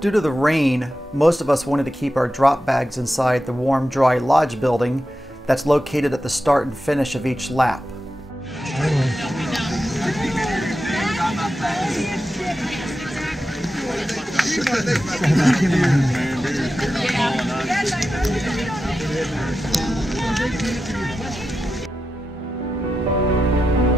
Due to the rain, most of us wanted to keep our drop bags inside the warm, dry lodge building that's located at the start and finish of each lap.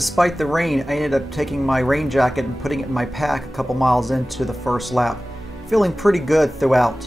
Despite the rain, I ended up taking my rain jacket and putting it in my pack a couple miles into the first lap, feeling pretty good throughout.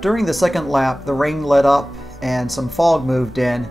During the second lap, the rain let up and some fog moved in,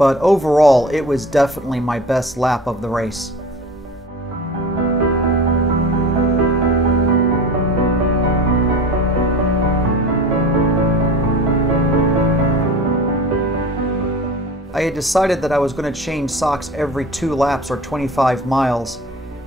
but overall, it was definitely my best lap of the race. I had decided that I was going to change socks every two laps or 25 miles,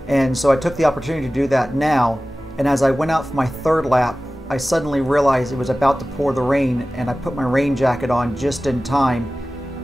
and so I took the opportunity to do that now. And as I went out for my third lap, I suddenly realized it was about to pour the rain, and I put my rain jacket on just in time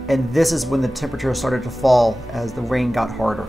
and this is when the temperature started to fall as the rain got harder.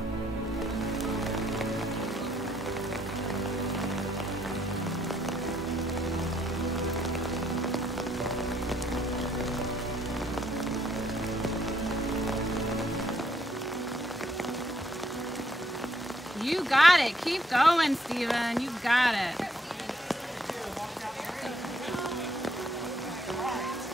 You got it. Keep going, Steven. You got it.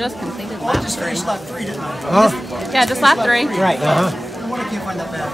Just completed lap just three. lap three, didn't I? Huh? Yeah, just lap three. Right, uh-huh. No wonder I can't find that bag.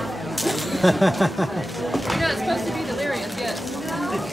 You know, it's supposed to be delirious, yes.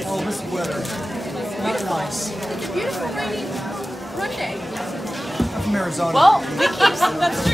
Oh, this weather. Not nice. It's a beautiful rainy run day. I'm from Arizona. Well, we keep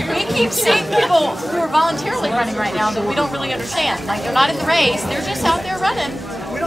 we keep seeing people who are voluntarily running right now that we don't really understand. Like they're not in the race; they're just out there running.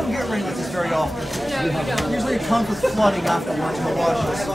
We don't get rain like this very often. Usually it comes with flooding afterwards in the washes.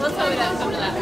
Let's hope it doesn't come to that.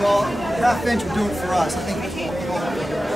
Well, half inch would do it for us. I think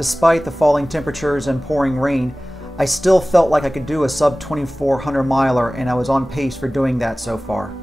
Despite the falling temperatures and pouring rain, I still felt like I could do a sub 2400 miler and I was on pace for doing that so far.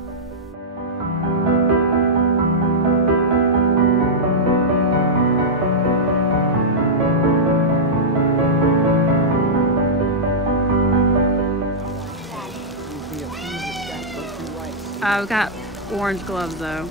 I've got orange gloves though.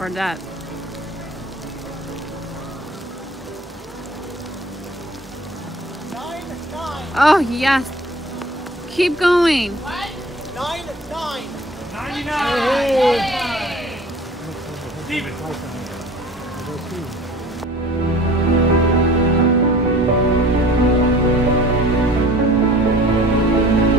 Or that. Oh yes. Keep going. Nine, nine. 99! Steven!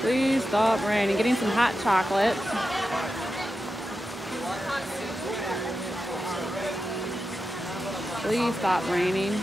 Please stop raining. Getting some hot chocolate. Please stop raining.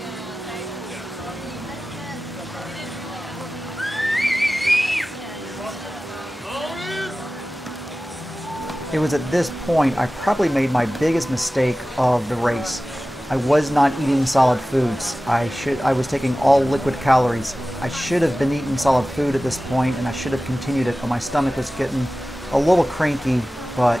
It was at this point I probably made my biggest mistake of the race. I was not eating solid foods. I should I was taking all liquid calories. I should have been eating solid food at this point and I should have continued it, but my stomach was getting a little cranky, but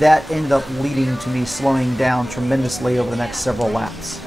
that ended up leading to me slowing down tremendously over the next several laps.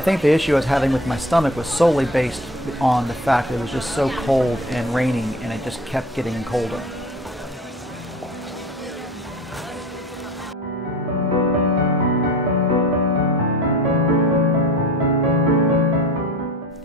I think the issue I was having with my stomach was solely based on the fact that it was just so cold and raining and it just kept getting colder.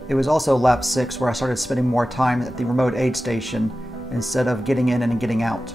It was also lap 6 where I started spending more time at the remote aid station instead of getting in and getting out.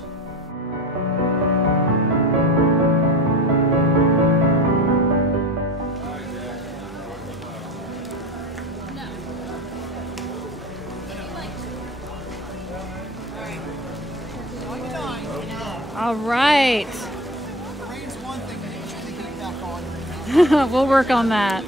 Back on. we'll work on that.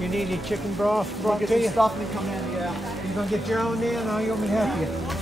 You need any chicken broth brought Get to some you? stuff and come in, yeah. You gonna get your own in, or you want me to help you?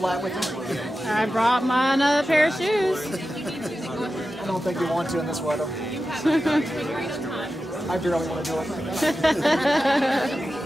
With me. I brought my another pair of shoes. I don't think you want to in this weather. I barely want to do it.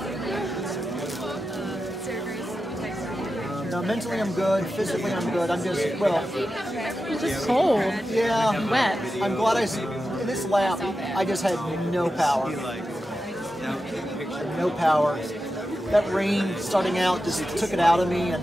No, mentally I'm good. Physically I'm good. I'm just well, It's just cold, yeah. wet. I'm glad I. In this lap, I just had no power. No power. That rain starting out just took it out of me, and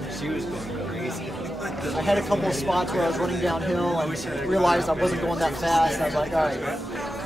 I had a couple of spots where I was running downhill and realized I wasn't going that fast. And I was like, all right,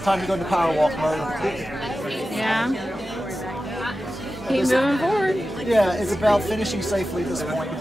time to go into power walk mode. Yeah. Keep moving forward. Yeah, it's about finishing safely at this point. Do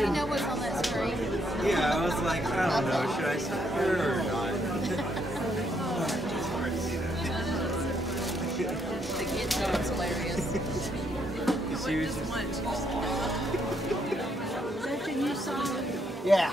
you know what's on that screen? Yeah, I was like, I don't know, should I stop here or not? She was just, Yeah.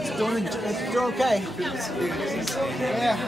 It's doing, it's doing okay. Yeah.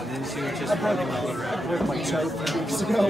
and then she was just I broke, running. I broke my toe three weeks ago,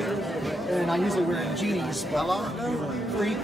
and I usually wear jeans. How long? Three.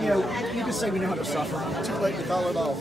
you know, you can say we know how to suffer. Too late to call it off.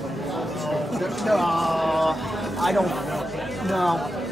No, I don't. No.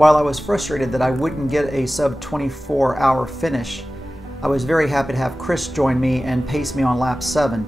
While I was frustrated that I wouldn't get a sub 24 hour finish, I was very happy to have Chris join me and pace me on lap 7.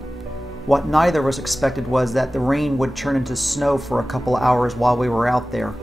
What neither of us expected was that the rain would turn into snow for a couple hours while we were out there.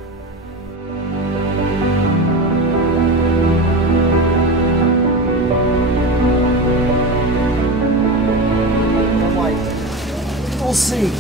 We'll see.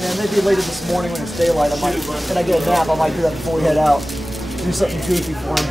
Yeah, maybe later this morning when it's daylight, I might, and I get a nap, I might do that before we head out. Do something goofy for him.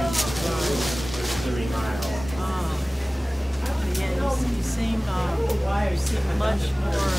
Yeah, you, you seem, uh, you seem much more.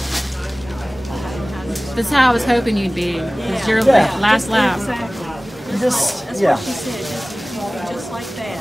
That's how I was hoping you'd be. It's your Yeah. last lap. Exactly. Just, That's yeah. what she said. Just, you, you just like that.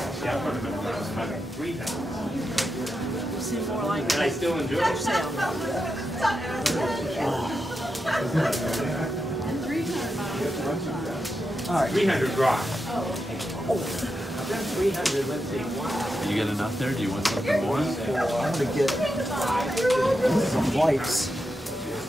You seem more like I still enjoy yourself. All right. 300 rock. You get enough there? Do you want something more? I'm gonna get some wipes.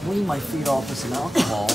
Wean my feet off with some alcohol.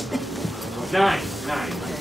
Nine. Nine.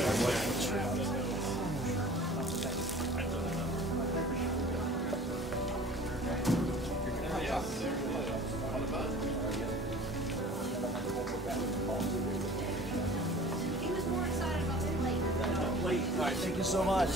Thank you so much.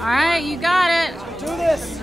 All right, you got it. Do this.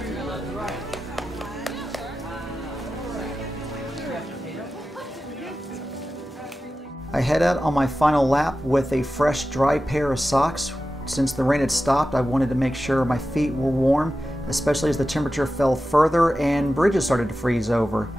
I head out on my final lap with a fresh, dry pair of socks. Since the rain had stopped, I wanted to make sure my feet were warm, especially as the temperature fell further and bridges started to freeze over.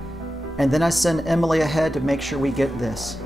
And then I send Emily ahead to make sure we get this.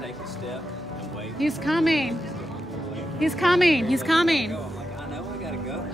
Take a step and wait. He's coming. He's coming. He's coming. I'm like, I know I gotta go.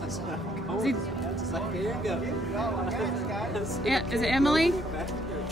That's not going. Is he- That's just like, here you go. Yeah, Is it Emily?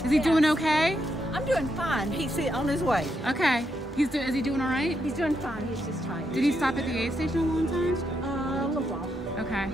Is he doing okay? I'm doing fine. He's on his way. Okay. He's do- is he doing all right? He's doing fine. He's just tired. Did he stop at the aid station a long time? Uh, a little while. Okay.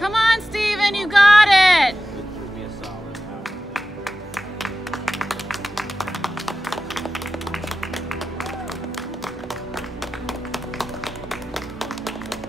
Come on, Steven, you got it.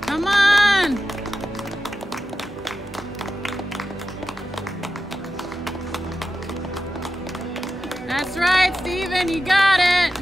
Come on. That's right, Steven, you got it.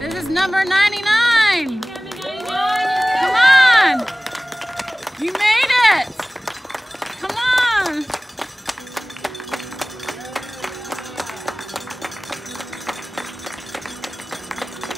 This is number 99.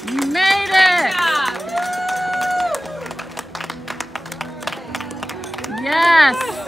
You made it. Yes.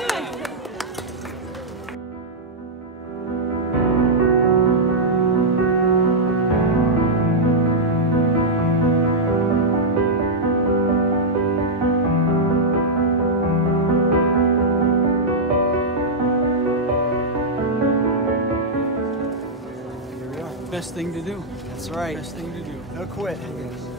Best thing to do. That's right. Best thing to do. No quit.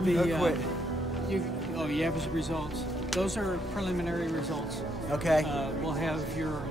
The, No uh, quit. You, oh, you have his results. Those are preliminary results. Okay. Uh, we'll have your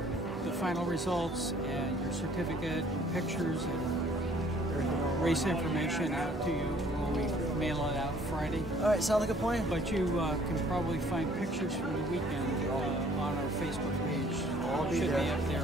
the final results and your certificate, and pictures, and race information out to you when we mail it out Friday. All right, sound like a plan? But you uh, can probably find pictures from the weekend uh, on our Facebook page. I'll be Should there. be up there.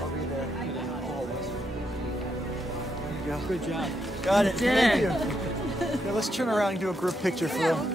I'll be there. today. There you go. Good job. Got it. did Thank you. Yeah, let's turn around and do a group picture for him.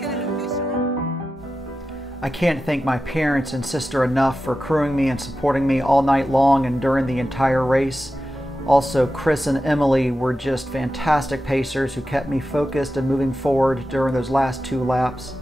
I can't thank my parents and sister enough for crewing me and supporting me all night long and during the entire race. Also, Chris and Emily were just fantastic pacers who kept me focused and moving forward during those last two laps.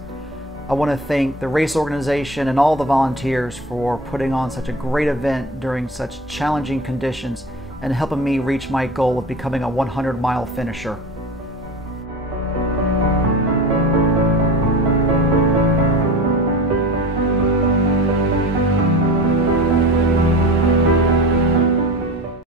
I want to thank the race organization and all the volunteers for putting on such a great event during such challenging conditions and helping me reach my goal of becoming a 100 mile finisher.